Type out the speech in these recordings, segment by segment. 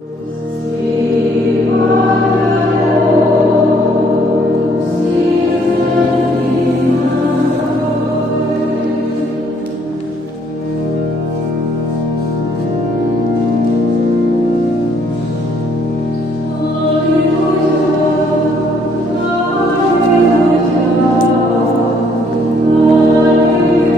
you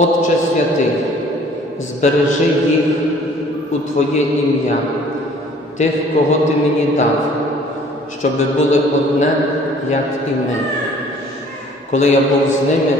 Отче святий, збережи їх у Твоє ім'я, тих, кого Ти мені дав, щоби були одне, як і ми. Коли я був з ними,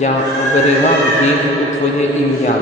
я оберігав їх у Твоє ім'я,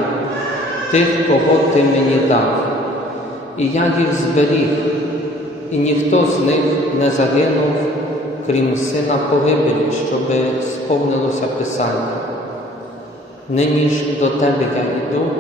тих, кого Ти мені дав, і я їх зберіг, і ніхто з них не загинув, крім сина погибелі, щоби сповнилося Писання. Нині ж до тебе я йду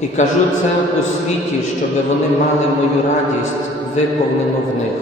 і кажу це у світі, щоб вони мали мою радість виповнену в них.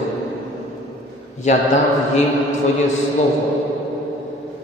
Я дав їм Твоє Слово,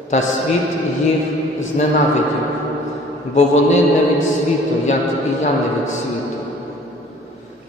та світ їх зненавидів, бо вони не від світу, як і я не від світу.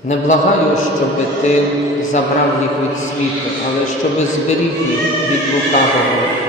Не благаю, щоби ти забрав їх від світу, але щоби зберіг їх від лукавого.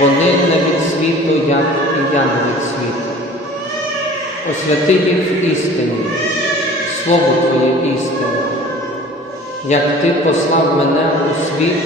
Вони не від світу, як і я не від світу. Освяти їх в істині, Слово Твоє істине. Як Ти послав мене у світ,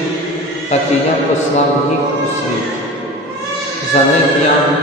так і я послав їх у світ. За них я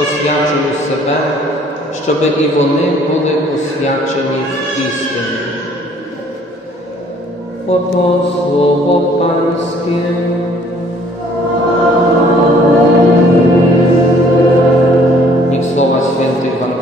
освячую себе, щоби і вони були освячені в істині. Ото слово панське.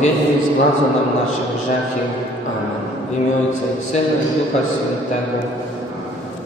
Świętej Ewangelii zgładzą nam nasze grzechy. Amen. W imię Ojca i Syna i Ducha Świętego.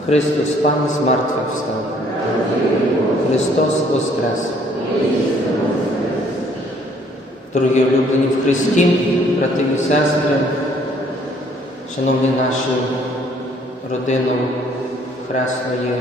Chrystus Pan zmartwychwstał. Христос Воскрес. Дорогі улюблені в Христі, брати і сестри, шановні наші родину Хресної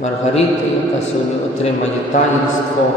Маргарити, яка сьогодні отримає таїнство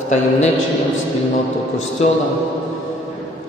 втаємничення в спільноту Костьола,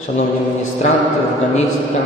шановні міністранти, органістка,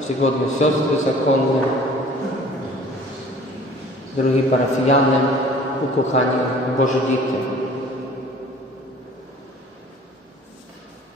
всі годні сестри законні, дорогі парафіяни, укохані Божі діти.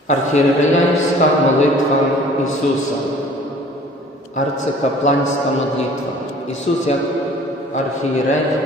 Архієреяйська молитва Ісуса, арцикапланська молитва. Ісус як архієрей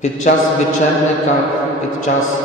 під час вечерника, під час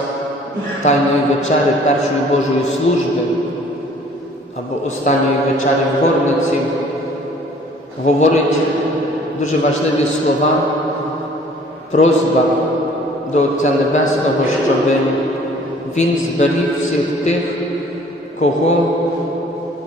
Тайної вечері першої Божої служби або останньої вечері в горниці говорить дуже важливі слова, просьба до Отця Небесного, щоб Він зберіг всіх тих, кого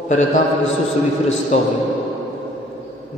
передав Ісусові Христові.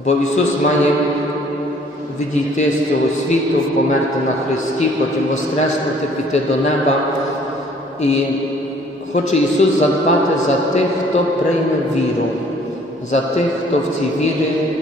Бо Ісус має відійти з цього світу, померти на Христі, потім воскреснути, піти до неба. І хоче Ісус задбати за тих, хто прийме віру, за тих, хто в цій вірі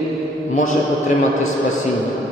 може отримати спасіння.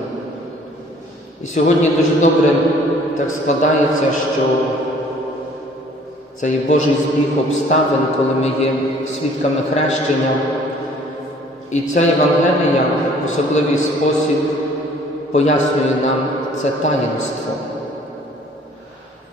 І сьогодні дуже добре так складається, що це є Божий збіг обставин, коли ми є свідками хрещення. І ця Євангелія в особливий спосіб пояснює нам це таїнство.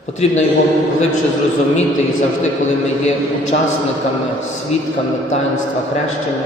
Потрібно його глибше зрозуміти і завжди, коли ми є учасниками, свідками таїнства хрещення,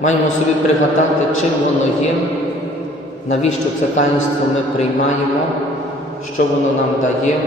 маємо собі пригадати, чим воно є, навіщо це таїнство ми приймаємо, що воно нам дає,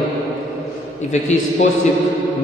і в який спосіб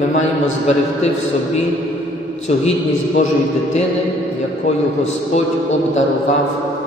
ми маємо зберегти в собі цю гідність Божої дитини, якою Господь обдарував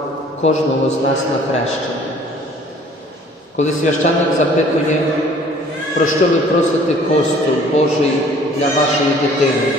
кожного з нас на хрещення. Коли священник запитує, про що ви просите костюм Божий для вашої дитини,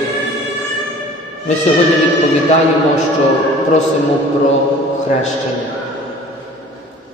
ми сьогодні відповідаємо, що просимо про хрещення.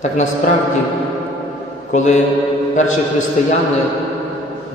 Так насправді, коли перші християни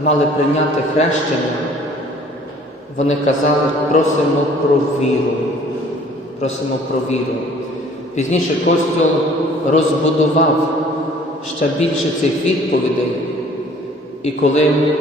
мали прийняти хрещення, вони казали, просимо про віру, просимо про віру. Пізніше Костюл розбудував ще більше цих відповідей, і коли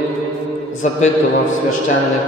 запитував священник,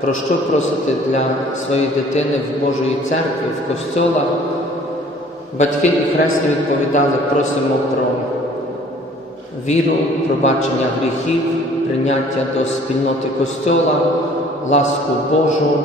про що просити для своєї дитини в Божої церкві, в костьола, батьки і хресні відповідали, просимо про віру, пробачення гріхів, прийняття до спільноти Костьола, ласку Божу,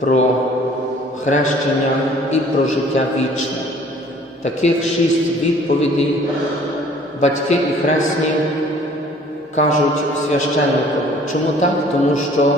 про хрещення і про життя вічне. Таких шість відповідей батьки і хресні кажуть священнику. Чому так? Тому що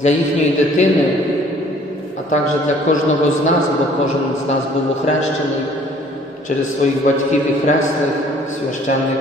для їхньої дитини, а також для кожного з нас, бо кожен з нас був охрещений через своїх батьків і хресних, священник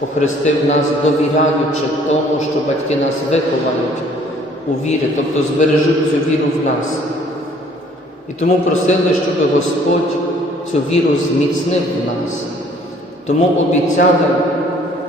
охрестив нас, довіряючи тому, що батьки нас виховають у вірі, тобто збережуть цю віру в нас. І тому просили, щоб Господь цю віру зміцнив в нас. Тому обіцяли,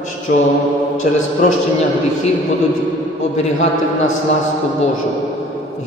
що через прощення гріхів будуть оберігати в нас ласку Божу,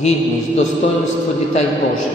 гідність, достоинство дітей Божих.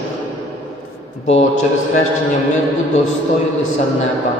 Бо через хрещення ми удостоїлися неба.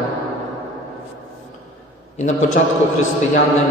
І на початку християни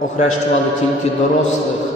охрещували тільки дорослих,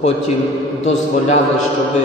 потім дозволяли, щоб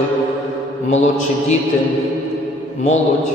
молодші діти, молодь,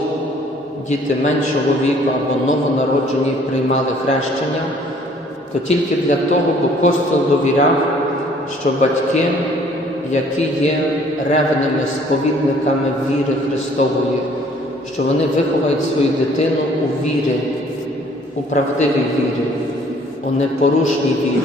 діти меншого віку або новонароджені приймали хрещення, то тільки для того, бо Костюл довіряв, що батьки, які є ревними сповідниками віри Христової, що вони виховають свою дитину у вірі, у правдивій вірі, у непорушній вірі,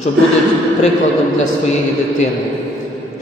що будуть прикладом для своєї дитини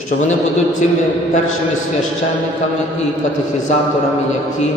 що вони будуть цими першими священниками і катехізаторами, які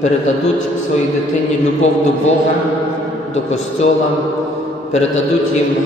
передадуть своїй дитині любов до Бога, до Костьола, передадуть їм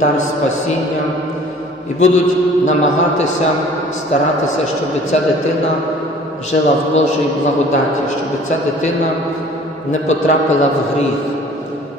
дар спасіння і будуть намагатися старатися, щоб ця дитина жила в Божій благодаті, щоб ця дитина не потрапила в гріх,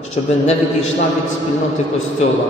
щоб не відійшла від спільноти Костьола.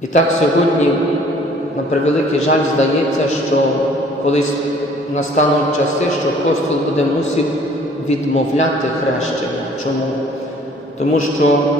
І так сьогодні, на превеликий жаль, здається, що колись настануть часи, що Костюл буде мусив відмовляти хрещення. Чому? Тому що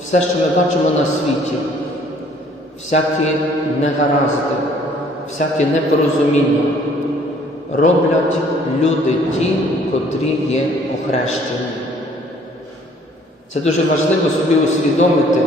все, що ми бачимо на світі, всякі негаразди, всяке непорозуміння роблять люди ті, котрі є охрещені. Це дуже важливо собі усвідомити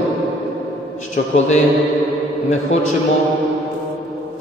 що коли ми хочемо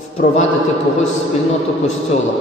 впровадити когось в спільноту Костьола,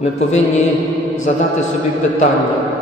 ми повинні задати собі питання,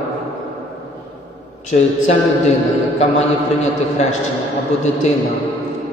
чи ця людина, яка має прийняти хрещення, або дитина,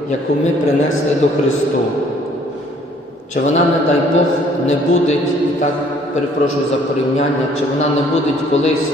яку ми принесли до Христу, чи вона, не дай Бог, не буде, і так перепрошую за порівняння, чи вона не буде колись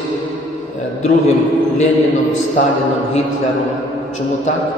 е, другим Леніном, Сталіном, Гітлером. Чому так?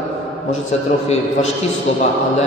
Може, це трохи важкі слова, але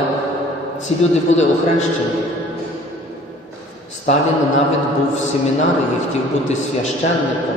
ці люди були охрещені. Сталін навіть був в семінарії, хотів бути священником.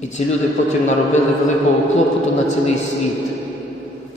І ці люди потім наробили великого клопоту на цілий світ.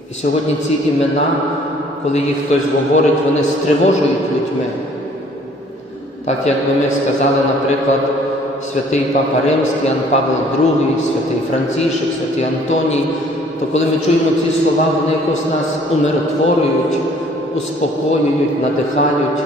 І сьогодні ці імена, коли їх хтось говорить, вони стривожують людьми. Так як би ми сказали, наприклад, святий Папа Римський, Ан Павел II, святий Францішек, святий Антоній, то коли ми чуємо ці слова, вони якось нас умиротворюють, успокоюють, надихають.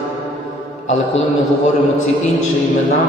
Але коли ми говоримо ці інші імена,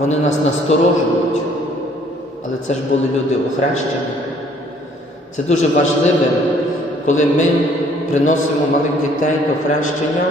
вони нас насторожують. але це ж були люди охрещені. Це дуже важливо, коли ми приносимо малих дітей до хрещення,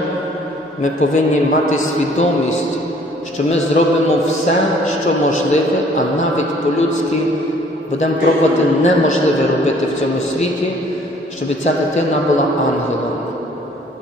ми повинні мати свідомість, що ми зробимо все, що можливе, а навіть по-людськи будемо пробувати неможливе робити в цьому світі, щоб ця дитина була ангелом,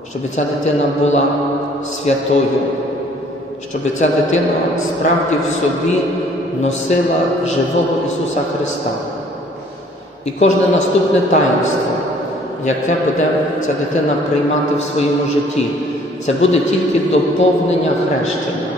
щоб ця дитина була святою, щоб ця дитина справді в собі носила живого Ісуса Христа. І кожне наступне таїнство, яке буде ця дитина приймати в своєму житті, це буде тільки доповнення хрещення.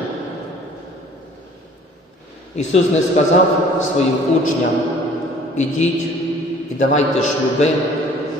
Ісус не сказав своїм учням, ідіть і давайте шлюби,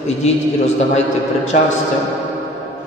ідіть і роздавайте причастя,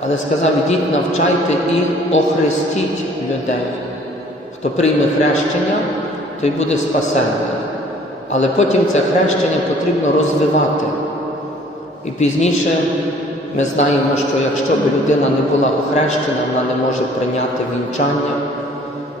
але сказав, ідіть, навчайте і охрестіть людей. Хто прийме хрещення, той буде спасенний. Але потім це хрещення потрібно розвивати. І пізніше ми знаємо, що якщо б людина не була охрещена, вона не може прийняти вінчання.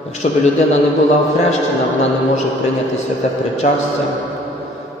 Якщо б людина не була охрещена, вона не може прийняти святе причастя.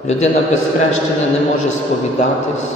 Людина без хрещення не може сповідатись.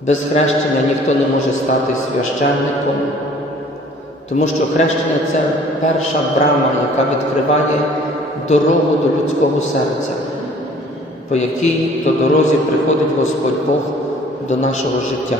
Без хрещення ніхто не може стати священником, тому що хрещення це перша брама, яка відкриває дорогу до людського серця, по якій до дорозі приходить Господь Бог до нашого життя.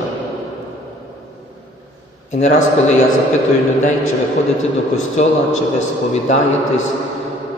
І не раз, коли я запитую людей, чи ви ходите до костьола, чи ви сповідаєтесь,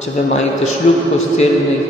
чи ви маєте шлюб постільний,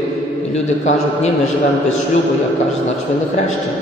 і люди кажуть, ні, ми живемо без шлюбу, я кажу, значить ви не хрещені.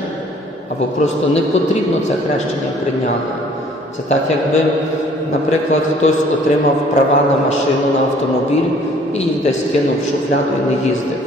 Або просто не потрібно це хрещення прийняти. Це так, якби, наприклад, хтось отримав права на машину, на автомобіль і десь кинув в шуфляду і не їздив.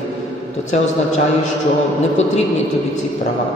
То це означає, що не потрібні тобі ці права.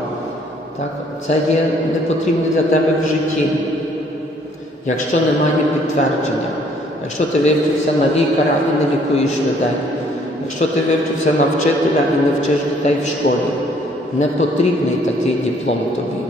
Так? Це є не потрібні для тебе в житті. Якщо немає підтвердження, якщо ти вивчився на лікаря і не лікуєш людей, якщо ти вивчився на вчителя і не вчиш дітей в школі, не потрібний такий диплом тобі.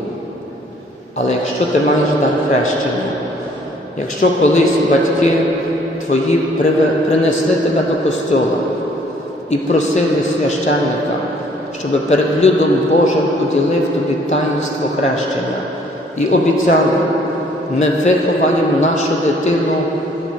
Але якщо ти маєш дар хрещення, якщо колись батьки твої принесли тебе до костьола і просили священника, щоб перед людом Божим поділив тобі таїнство хрещення і обіцяли, ми виховаємо нашу дитину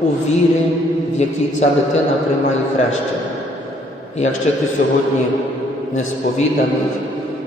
у вірі, в якій ця дитина приймає хрещення. І якщо ти сьогодні не сповіданий,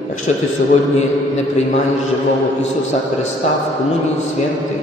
якщо ти сьогодні не приймаєш живого Ісуса Христа в комунії святий,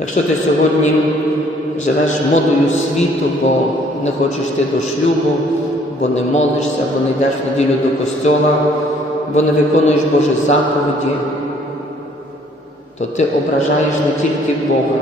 якщо ти сьогодні живеш модою світу, бо не хочеш йти до шлюбу, бо не молишся, бо не йдеш в неділю до костьола, бо не виконуєш Божі заповіді, то ти ображаєш не тільки Бога,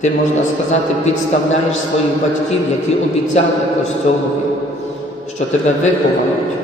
ти, можна сказати, підставляєш своїх батьків, які обіцяли костьолові, що тебе виховають.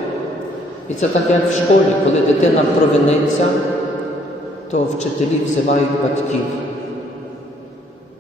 І це так, як в школі, коли дитина провиниться, то вчителі взивають батьків.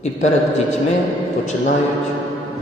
І перед дітьми починають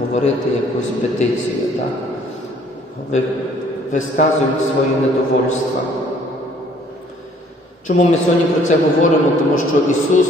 говорити якусь петицію, так? висказують свої недовольства. Чому ми сьогодні про це говоримо? Тому що Ісус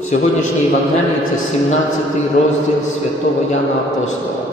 в сьогоднішній Євангелії це 17 розділ святого Яна Апостола.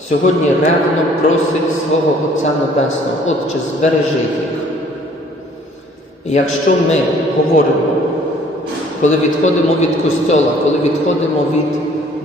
Сьогодні ревно просить свого Отця Небесного, Отче, збережи їх. І якщо ми говоримо, коли відходимо від Костьола, коли відходимо від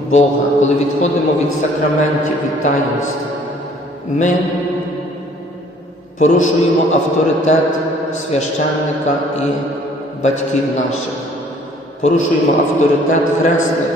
Бога, коли відходимо від сакраментів, від таїнств, ми порушуємо авторитет священника і батьків наших, порушуємо авторитет хресних,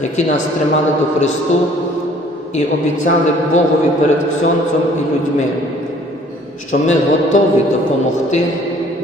які нас тримали до Христу і обіцяли Богові перед Ксьонцем і людьми, що ми готові допомогти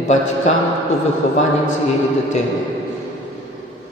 батькам у вихованні цієї дитини.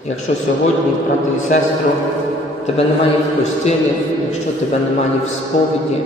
Якщо сьогодні, брати і сестро, тебе немає в костілі, якщо тебе немає в сповіді,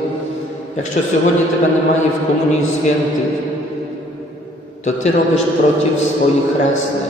якщо сьогодні тебе немає в комунії святих, то ти робиш проти своїх хресних,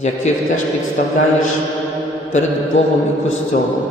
яких теж підставляєш перед Богом і Костьолом.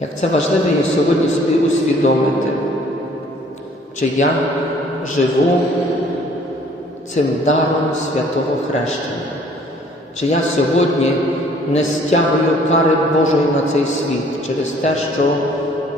Як це важливо є сьогодні собі усвідомити, чи я живу цим даром святого хрещення, чи я сьогодні не стягую кари Божої на цей світ через те, що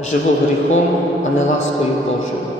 живу гріхом, а не ласкою Божою.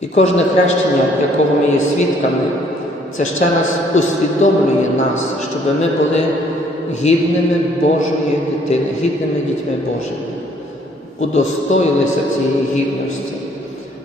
І кожне хрещення, якого ми є свідками, це ще раз усвідомлює нас, щоб ми були гідними Божої дитини, гідними дітьми Божими, удостоїлися цієї гідності,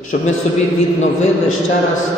щоб ми собі відновили ще раз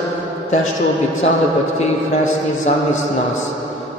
те, що обіцяли батьки і хресні замість нас.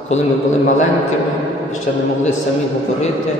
Коли ми були маленькими і ще не могли самі говорити,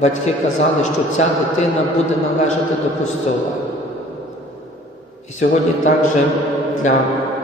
батьки казали, що ця дитина буде належати до костьола. І сьогодні також для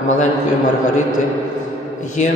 маленької Маргарити є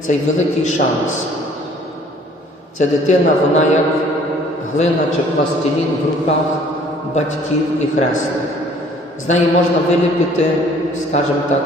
цей великий шанс. Ця дитина, вона як глина чи пластилін в руках батьків і хресних. З неї можна виліпити, скажімо так,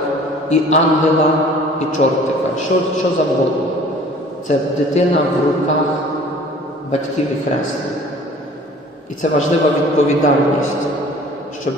і ангела, і чортика, що, що завгодно. Це дитина в руках батьків і хресних. І це важлива відповідальність, щоб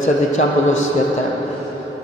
це дитя було святе,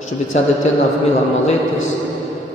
щоб ця дитина вміла молитись,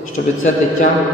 щоб це дитя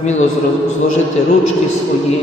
вміло зложити ручки свої,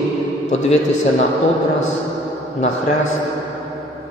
подивитися на образ, на хрест,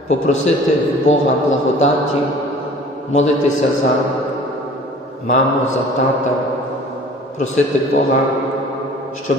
попросити в Бога благодаті, молитися за маму, за тата, просити Бога, щоб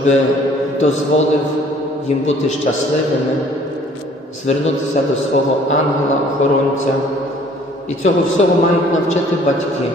дозволив їм бути щасливими, звернутися до свого ангела-охоронця. І цього всього мають навчити батьки.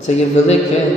Це є велике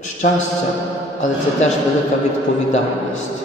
щастя, але це теж велика відповідальність.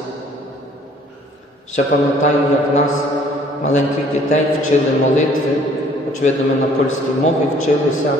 Ще пам'ятаю, як нас, маленьких дітей, вчили молитви. Очевидно, ми на польській мові вчилися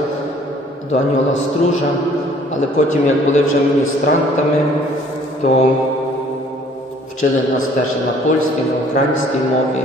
до Аніола Стружа, але потім, як були вже міністрантами, то вчили нас теж на польській, на українській мові.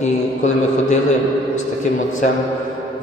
І коли ми ходили з таким отцем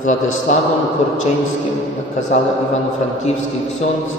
Владиславом Корчинським, як казали Івано-Франківський ксьонц,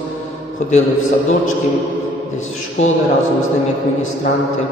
ходили в садочки, десь в школи разом з ним як міністранти.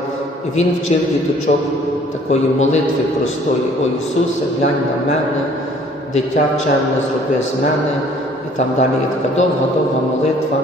І він вчив діточок такої молитви простої, О Ісусе, глянь на мене, дитя чемне зроби з мене. І там далі є така довга-довга молитва.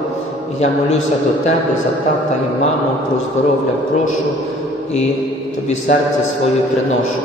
Я молюся до тебе за тата і маму, про здоров'я прошу і тобі серце своє приношу.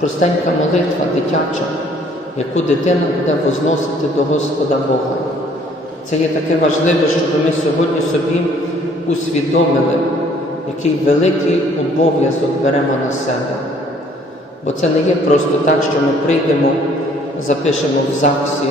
Простенька молитва дитяча, яку дитина буде возносити до Господа Бога. Це є таке важливе, щоб ми сьогодні собі усвідомили, який великий обов'язок беремо на себе. Бо це не є просто так, що ми прийдемо, запишемо в ЗАГСі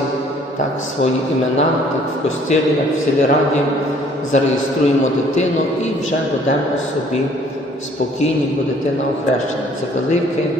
так, свої імена, так в костілі, як в сільраді, зареєструємо дитину і вже будемо собі спокійні, бо дитина охрещена. Це великий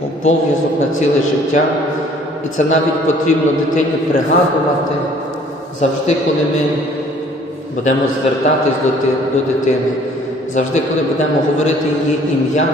обов'язок на ціле життя. І це навіть потрібно дитині пригадувати завжди, коли ми будемо звертатись до, дитини, завжди, коли будемо говорити її ім'я,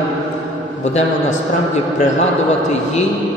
будемо насправді пригадувати їй,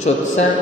що це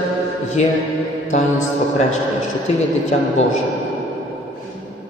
є таїнство хрещення, що ти є дитям Божим.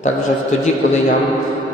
Так вже тоді, коли я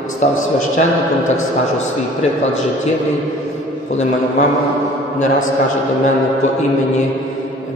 став священником, так скажу свій приклад життєвий, коли моя мама не раз каже до мене по імені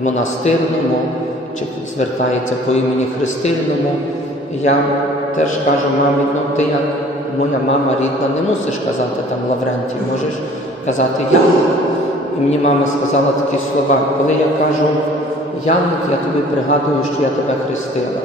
монастирному, чи звертається по імені хрестильному, я теж кажу мамі, ну ти як моя мама рідна, не мусиш казати там Лаврентій, можеш казати Яник. І мені мама сказала такі слова, коли я кажу Яник, я тобі пригадую, що я тебе хрестила.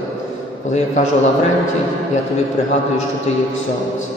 Коли я кажу Лаврентій, я тобі пригадую, що ти є ксьонець.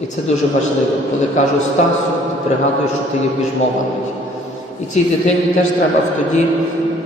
І це дуже важливо. Коли кажу Стасу, ти пригадуєш, що ти є біжмований. І цій дитині теж треба тоді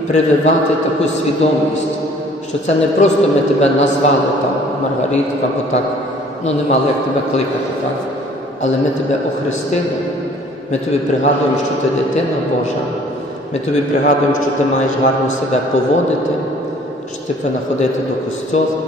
прививати таку свідомість, що це не просто ми тебе назвали там Маргаритка, бо так, ну не мали як тебе кликати, так? Але ми тебе охрестили, ми тобі пригадуємо, що ти дитина Божа, ми тобі пригадуємо, що ти маєш гарно себе поводити, що ти повинна до костьолу,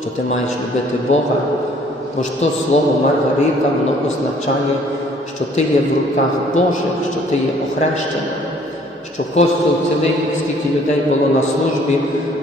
що ти маєш любити Бога. Бо ж то слово Маргарита, воно означає, що ти є в руках Божих, що ти є охрещена, що костюл цілий, скільки людей було на службі,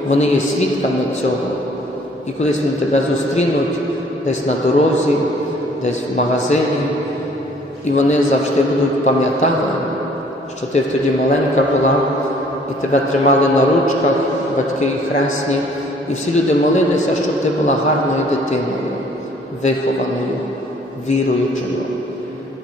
вони є свідками цього. І колись вони тебе зустрінуть десь на дорозі, десь в магазині, і вони завжди будуть пам'ятати, що ти тоді маленька була, і тебе тримали на ручках, батьки і хресні, і всі люди молилися, щоб ти була гарною дитиною, вихованою, віруючою.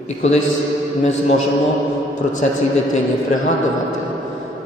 І колись ми зможемо про це цій дитині пригадувати,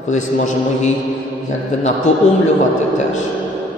колись можемо їй якби напоумлювати теж,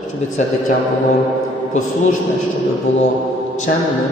щоб це дитя було послушне, щоб було чемне,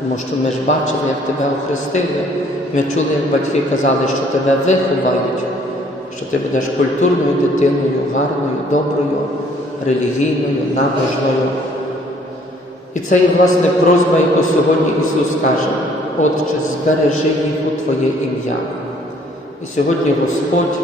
тому що ми ж бачили, як тебе охрестили. Ми чули, як батьки казали, що тебе виховають, що ти будеш культурною дитиною, гарною, доброю, релігійною, набожною. І це є власне просьба, яку сьогодні Ісус каже, Отче, збережи їх у Твоє ім'я. І сьогодні Господь,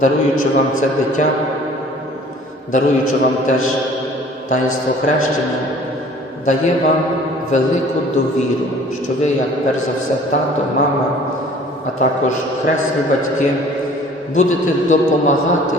даруючи вам це дитя, даруючи вам теж таїнство хрещення, дає вам велику довіру, що ви, як перш за все, тато, мама, а також хресні батьки, будете допомагати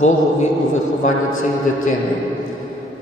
Богові у вихованні цієї дитини.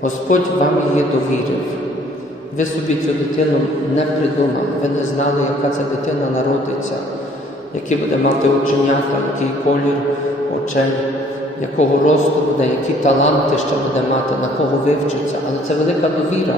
Господь вам її довірив. Ви собі цю дитину не придумали, ви не знали, яка ця дитина народиться, які буде мати оченята, який колір очей, якого росту буде, які таланти ще буде мати, на кого вивчиться. Але це велика довіра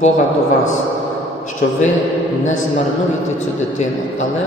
Бога до вас, що ви не змарнуєте цю дитину, але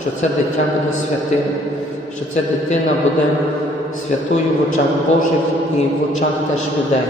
що це дитя буде святим, що ця дитина буде святою в очах Божих і в очах теж людей,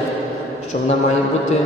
що вона має бути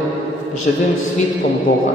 живим свідком Бога,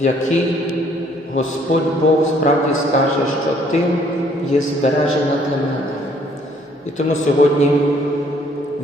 в якій Господь Бог справді скаже, що ти є збережена для мене. І тому сьогодні,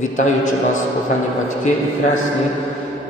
вітаючи вас, кохані батьки і хресні,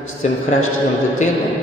з цим хрещенням дитини,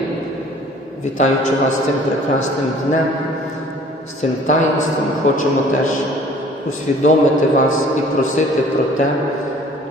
вітаючи вас з цим прекрасним днем, з цим таїнством, хочемо теж усвідомити вас і просити про те,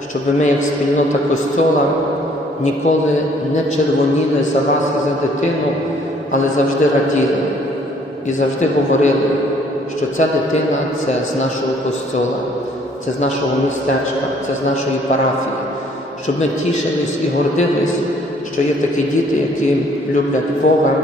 щоб ми, як спільнота Костьола, ніколи не червоніли за вас і за дитину, але завжди раділи і завжди говорили, що ця дитина це з нашого костьола, це з нашого містечка, це з нашої парафії, щоб ми тішились і гордились, що є такі діти, які люблять Бога,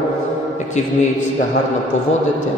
які вміють себе гарно поводити,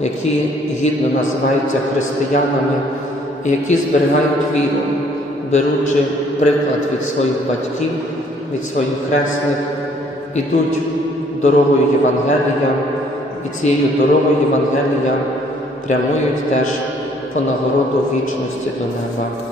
які гідно називаються християнами, і які зберігають віру, беручи приклад від своїх батьків, від своїх хресних, ідуть дорогою Євангелія, і цією дорогою Євангелія прямують теж по нагороду вічності до неба.